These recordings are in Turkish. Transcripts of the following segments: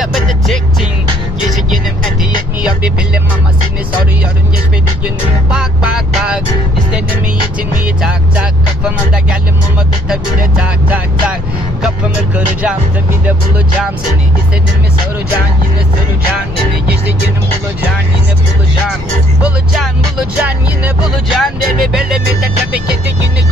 de beni çektin Gece günüm eti yetmiyor. Bir bilim ama seni soruyorum. Geçmedi günüm. Bak bak bak. İstedim mi yitin mi? Tak tak. Kafama da geldim olmadı tabi de tak tak tak. Kapını kıracağım tabi de bulacağım seni. İstedim mi soracaksın yine soracaksın Yine geçti günüm bulacaksın yine bulacaksın Bulacaksın bulacaksın yine bulacaksın Deli bellemede tabi ki günü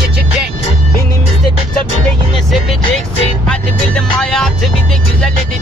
geçecek. Benim istedi tabi de yine seveceksin. Hadi bildim hayatı bir de güzel edecek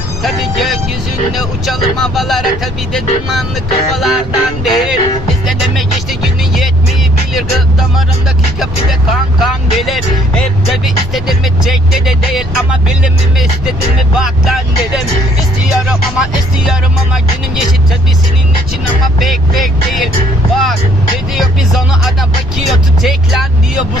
Tabi gökyüzünde uçalım havalara. Tabi de dumanlı kafalardan değil İstedeme geçti günü yetmeyebilir. Gık damarımdaki kapıda kan kan gelir Hep tabi istedim mi çekti de değil. Ama bilimimi istedim mi bak lan dedim İstiyorum ama istiyorum ama günüm geçti tabi senin için ama pek pek değil. Bak ne diyor biz onu adam bakıyor. Tu tek lan diyor bu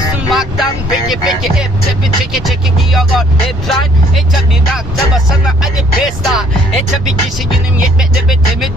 sunmaktan. Peki peki hep tabi çeke çeke giyiyorlar. Rhyme e tabi rakta basana hadi pesta. E tabi kişi günüm yetmedi be temi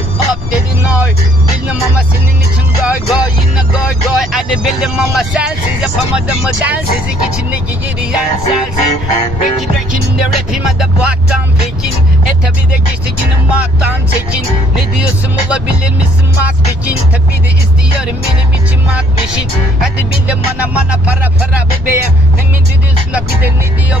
yok hop dedin oy Bildim ama senin için goy goy yine goy goy Hadi bildim ama sensiz yapamadım mı sensizlik içindeki yürüyen sensin Rekin rekin de rapime de baktan pekin E tabi de geçti günüm baktan çekin Ne diyorsun olabilir misin mat pekin Tabi de istiyorum benim için mat meşin Hadi bildim bana bana para para bebeğim Ne mi diyorsun da bir de ne diyor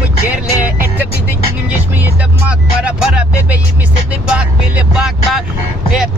bu kirli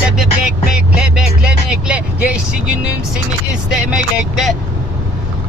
De bir bek bekle bekle bekle. Geçti günüm seni istemekle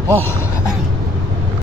Oh